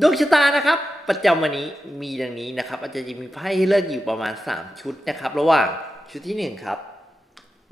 ดวงชะตานะครับ ประจำวันนี้มีดังนี้นะครับ อาจารย์จะมีไพ่ให้เลือกอยู่ประมาณ 3 ชุดนะครับ ระหว่างชุดที่ 1 ครับ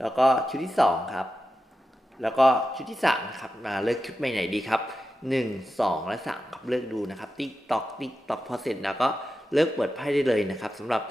แล้วก็ชุดที่ 2 ครับ แล้วก็ชุดที่3นะครับมาเลือกชุดใหม่ไหนดีครับ 1 2 และ 3 ครับเลือกดูนะครับ ติ๊กตอกติ๊กตอกพอเสร็จแล้วก็เลือกเปิดไพ่ได้เลยนะครับสำหรับ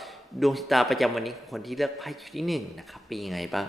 ดวงชะตาประจำวันนี้ของคนที่เลือกไพ่ชุดที่1นะครับเป็นยังไงบ้าง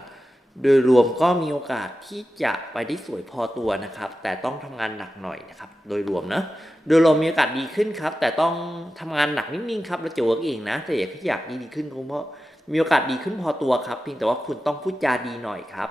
โดยรวมก็มีโอกาสที่จะไปได้สวยพอตัวนะครับ แต่ต้องทำงานหนักหน่อยนะครับ โดยรวมนะโดยรวมมีโอกาสดีขึ้นครับ แต่ต้องทำงานหนักนิดนึงครับแล้วจะเวิร์กเองนะแต่อยากที่อยากดีดีขึ้นคงเพราะมีโอกาสดีขึ้นพอตัวครับ เพียงแต่ว่าคุณต้องพูดจาดีหน่อยครับ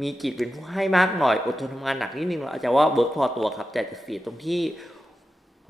มีจิตเป็นผู้ให้มากหน่อยอดทนทำงานหนักนิดนึงเราอาจจะว่าเวิร์กพอตัวครับ แต่จะเสียตรงที่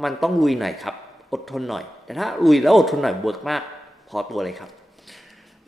มันต้องลุยหน่อยครับ อดทนหน่อย แต่ถ้าลุยแล้วอดทนหน่อยเวิร์กมากพอตัวเลยครับ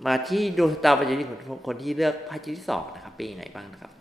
มาที่ดวงชะตาประจำวันของคนที่เลือกไพ่ชุดที่สองนะครับเป็นยังไงบ้างนะครับ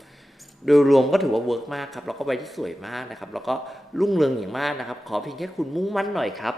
โดยรวมก็ถือว่าเวิร์กมากครับแล้วก็ใบที่สวยมากนะครับ แล้วก็รุ่งเรืองอย่างมากนะครับ ขอเพียงแค่คุณมุ่งมั่นหน่อยครับ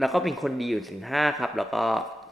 แล้วก็เป็นคนดีอยู่ถึงห้าครับ แล้วก็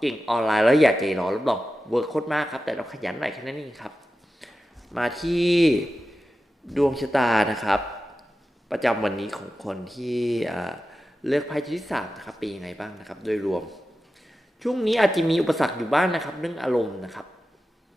เก่งออนไลน์แล้วอย่าใจร้อนรับรองเวิร์กโคตรมากครับ แต่เราขยันหน่อยแค่นั้นเองครับ มาที่ดวงชะตานะครับ ประจำวันนี้ของคนที่เลือกไพ่ชุดที่สามนะครับเป็นยังไงบ้างนะครับ โดยรวม ช่วงนี้อาจจะมีอุปสรรคอยู่บ้างนะครับ เรื่องอารมณ์นะครับ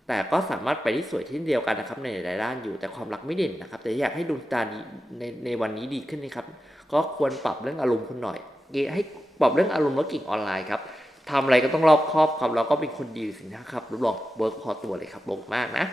แต่ก็สามารถไปได้สวยเช่เดียวกันนะครับ ในหลายด้านอยู่แต่ความรักไม่เด่นนะครับ แต่อยากให้ดวงตานี้ในในวันนี้ดีขึ้นนะครับ ก็ควรปรับเรื่องอารมณ์คุณหน่อยเกให้ปรับเรื่องอารมณ์แล้วเก่งออนไลน์ครับทำอะไรก็ต้องรอบครอบครับแล้วก็เป็นคนดีสินะครับรับรองเวิร์กพอตัวเลยครับลงมากนะ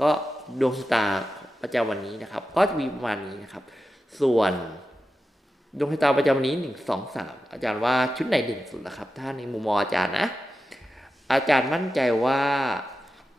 ก็ดวงชะตาประจำวันนี้นะครับ ก็จะมีประมาณนี้นะครับ ส่วน ดวงชะตาประจำวันนี้หนึ่งสองสามอาจารย์ว่าชุดไหนเด่นสุดล่ะครับ ถ้าในมุมมองอาจารย์นะ อาจารย์มั่นใจว่า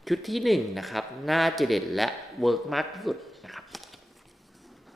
ชุดที่หนึ่งนะครับ น่าจะเด่นและเวิร์กมากที่สุดนะครับ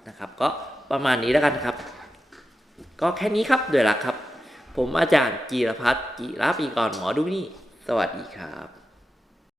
นะครับ ก็ประมาณนี้แล้วกันครับ ก็แค่นี้ครับโดยหลักครับ ผมอาจารย์จีรพัฒน์จิรปีกรหมอดูนี่ สวัสดีครับ